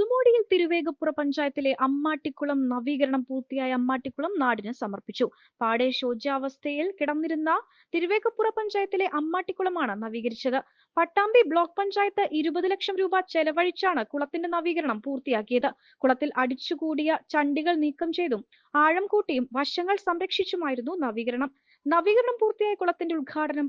പുതുമോടിയിൽ തിരുവേഗപ്പുറ പഞ്ചായത്തിലെ അമ്മാട്ടിക്കുളം നവീകരണം പൂർത്തിയായ അമ്മാട്ടിക്കുളം നാടിന് സമർപ്പിച്ചു. പാടെ ശോച്യാവസ്ഥയിൽ കിടന്നിരുന്ന തിരുവേഗപ്പുറ പഞ്ചായത്തിലെ അമ്മാട്ടിക്കുളമാണ് നവീകരിച്ചത്. പട്ടാമ്പി ബ്ലോക്ക് പഞ്ചായത്ത് ഇരുപത് ലക്ഷം രൂപ ചെലവഴിച്ചാണ് കുളത്തിന്റെ നവീകരണം പൂർത്തിയാക്കിയത്. കുളത്തിൽ അടിച്ചുകൂടിയ ചണ്ടികൾ നീക്കം ചെയ്തും ആഴം കൂട്ടിയും വശങ്ങൾ സംരക്ഷിച്ചുമായിരുന്നു നവീകരണം. നവീകരണം പൂർത്തിയായ കുളത്തിന്റെ ഉദ്ഘാടനം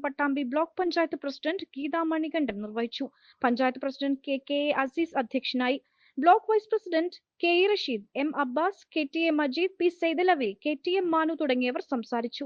പട്ടാമ്പി ബ്ലോക്ക് പഞ്ചായത്ത് പ്രസിഡന്റ് ഗീതാ മണികണ്ഠൻ നിർവഹിച്ചു. Panchayat president K K A Azeez അധ്യക്ഷനായി block vice president K E Rasheed M Abbas K T A Majeed P Saidalavi K T M Manu തുടങ്ങിയവർ സംസാരിച്ചു.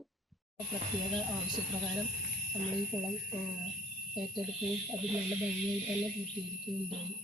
പ്രത്യേക ആവശ്യപ്രകാരം നമ്മൾ ഈ കുളം ഏറ്റെടുക്കുകയും അത് നല്ല ഭംഗിയായി തന്നെ പൂർത്തീകരിക്കുകയും ഉണ്ടായി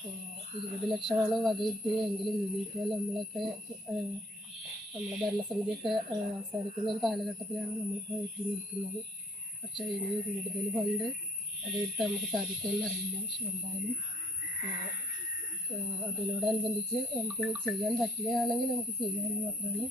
ആ, ഇരുപത് ലക്ഷമാണ് വകയിരുത്തിയെങ്കിലും ഇനിയിപ്പോൾ നമ്മളൊക്കെ നമ്മുടെ ഭരണസമിതിയൊക്കെ അവസാനിക്കുന്ന ഒരു കാലഘട്ടത്തിലാണ് നമ്മളിപ്പോൾ എത്തി നിൽക്കുന്നത്. പക്ഷേ ഇനി കൂടുതൽ ഫണ്ട് വകയിരുത്താൻ നമുക്ക് സാധിക്കുമെന്ന് അറിയില്ല. പക്ഷെ എന്തായാലും അതിനോടനുബന്ധിച്ച് നമുക്ക് ചെയ്യാൻ പറ്റുകയാണെങ്കിൽ നമുക്ക് ചെയ്യാമെന്ന് മാത്രമാണ്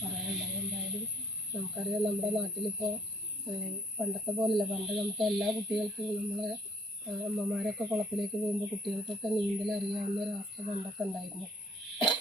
പറയാനുള്ളത് എന്തായാലും നമുക്കറിയാം നമ്മുടെ നാട്ടിലിപ്പോൾ പണ്ടത്തെ പോലെയല്ല. പണ്ട് നമുക്ക് എല്ലാ കുട്ടികൾക്കും നമ്മളെ അമ്മമാരൊക്കെ കുളത്തിലേക്ക് പോകുമ്പോൾ കുട്ടികൾക്കൊക്കെ നീന്തൽ അറിയാവുന്ന ഒരവസ്ഥ പണ്ടൊക്കെ ഉണ്ടായിരുന്നു.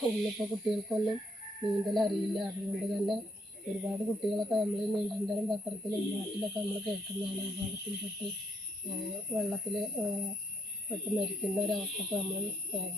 ഇന്നിപ്പോൾ കുട്ടികൾക്കൊന്നും നീന്തൽ അറിയില്ല അതുകൊണ്ട് തന്നെ ഒരുപാട് കുട്ടികളൊക്കെ നമ്മൾ നീന്തരം പത്രത്തിലും നാട്ടിലൊക്കെ നമ്മൾ കേൾക്കുന്നതാണ്. അപകടത്തിൽപ്പെട്ട് വെള്ളത്തിൽ പെട്ട് മരിക്കുന്ന ഒരവസ്ഥയൊക്കെ നമ്മൾ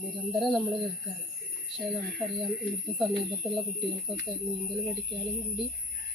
നിരന്തരം നമ്മൾ കേൾക്കാറ് പക്ഷേ നമുക്കറിയാം ഇവിടുത്തെ സമീപത്തുള്ള കുട്ടികൾക്കൊക്കെ നീന്തൽ പഠിക്കാനും കൂടി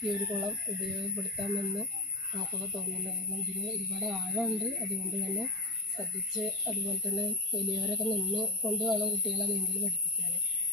ഈ ഒരു കുളം ഉപയോഗപ്പെടുത്താമെന്ന് നമുക്കൊക്കെ തോന്നുന്നു കാരണം ഇതിന് ഒരുപാട് ആഴമുണ്ട്. അതുകൊണ്ട് തന്നെ ശ്രദ്ധിച്ച് അതുപോലെ തന്നെ വലിയവരൊക്കെ നിന്ന് കൊണ്ട് വേണം കുട്ടികളെ നീന്തൽ പഠിപ്പിക്കാൻ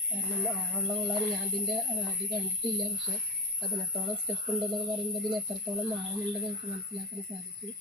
കാരണം ആഴമുള്ള കുളമാണ്. ഞാൻ ഇതിന്റെ ആദ്യം കണ്ടിട്ടില്ല. പക്ഷേ പതിനെട്ടോളം സ്റ്റെപ്പ് ഉണ്ടെന്നൊക്കെ പറയുമ്പോൾ ഇതിന് എത്രത്തോളം ആഴമുണ്ടെന്ന് നമുക്ക് മനസ്സിലാക്കാൻ സാധിക്കും.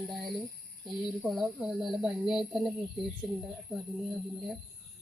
എന്തായാലും ഈ ഒരു കുളം നല്ല ഭംഗിയായി തന്നെ പൂർത്തീകരിച്ചിട്ടുണ്ട് അപ്പോൾ അതിന് അതിന്റെ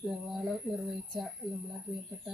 നിർവഹണം നിർവഹിച്ച നമ്മളെ പ്രിയപ്പെട്ട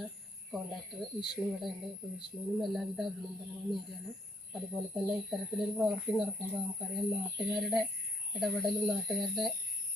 കോണ്ടാക്ടർ വിഷ്ണു ഇവിടെ ഉണ്ട്. അപ്പോൾ വിഷ്ണുവിനും എല്ലാവിധ അഭിനന്ദനങ്ങളും നേരിയാണ് അതുപോലെ തന്നെ ഇത്തരത്തിലൊരു പ്രവൃത്തി നടക്കുമ്പോൾ നമുക്കറിയാം നാട്ടുകാരുടെ ഇടപെടലും നാട്ടുകാരുടെ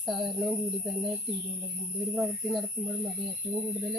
സഹകരണവും കൂടി തന്നെ തീരുള്ളൂ. എന്തൊരു പ്രവൃത്തി നടത്തുമ്പോഴും അത് ഏറ്റവും കൂടുതൽ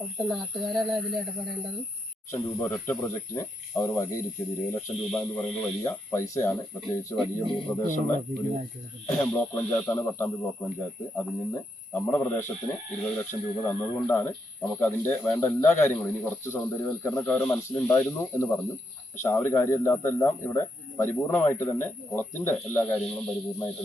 അവിടുത്തെ നാട്ടുകാരാണ് അതിൽ ഇടപെടേണ്ടത്. ലക്ഷം രൂപ ഒരൊറ്റ പ്രൊജക്ടിന് അവർ വകയിരുത്തിയത്. ഇരുപത് ലക്ഷം രൂപ എന്ന് പറയുന്നത് വലിയ പൈസയാണ്. പ്രത്യേകിച്ച് വലിയ ഭൂപ്രദേശമുള്ള ഒരു ബ്ലോക്ക് പഞ്ചായത്താണ് പട്ടാമ്പി ബ്ലോക്ക് പഞ്ചായത്ത്. അതിൽ നിന്ന് നമ്മുടെ പ്രദേശത്തിന് ഇരുപത് ലക്ഷം രൂപ തന്നതുകൊണ്ടാണ് നമുക്ക് അതിന്റെ വേണ്ട എല്ലാ കാര്യങ്ങളും. ഇനി കുറച്ച് സൗന്ദര്യവൽക്കരണമൊക്കെ അവരുടെ മനസ്സിലുണ്ടായിരുന്നു എന്ന് പറഞ്ഞു. പക്ഷെ ആ ഒരു കാര്യമില്ലാത്ത എല്ലാം ഇവിടെ പരിപൂർണമായിട്ട് തന്നെ കുളത്തിന്റെ എല്ലാ കാര്യങ്ങളും പരിപൂർണമായിട്ട്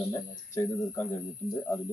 തന്നെ ചെയ്തു തീർക്കാൻ കഴിഞ്ഞിട്ടുണ്ട്. അതിൽ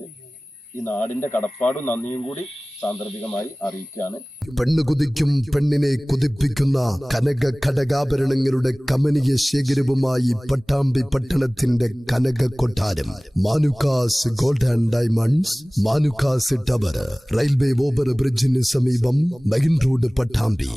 ഈ നാടിന്റെ കടപ്പാടും നന്ദിയും കൂടി സാന്ദർഭികമായി അറിയിക്കുകയാണ് പെണ്ണ് കുതിക്കും പെണ്ണിനെ കുതിപ്പിക്കുന്ന കനക ഘടകാഭരണങ്ങളുടെ കമനീയ ശേഖരവുമായി പട്ടാമ്പി പട്ടണത്തിന്റെ കനക കൊട്ടാരം. Manukkas gold and diamonds Manukkas tower railway over ബ്രിഡ്ജിന് സമീപം മെയിൻ റോഡ് പട്ടാമ്പി.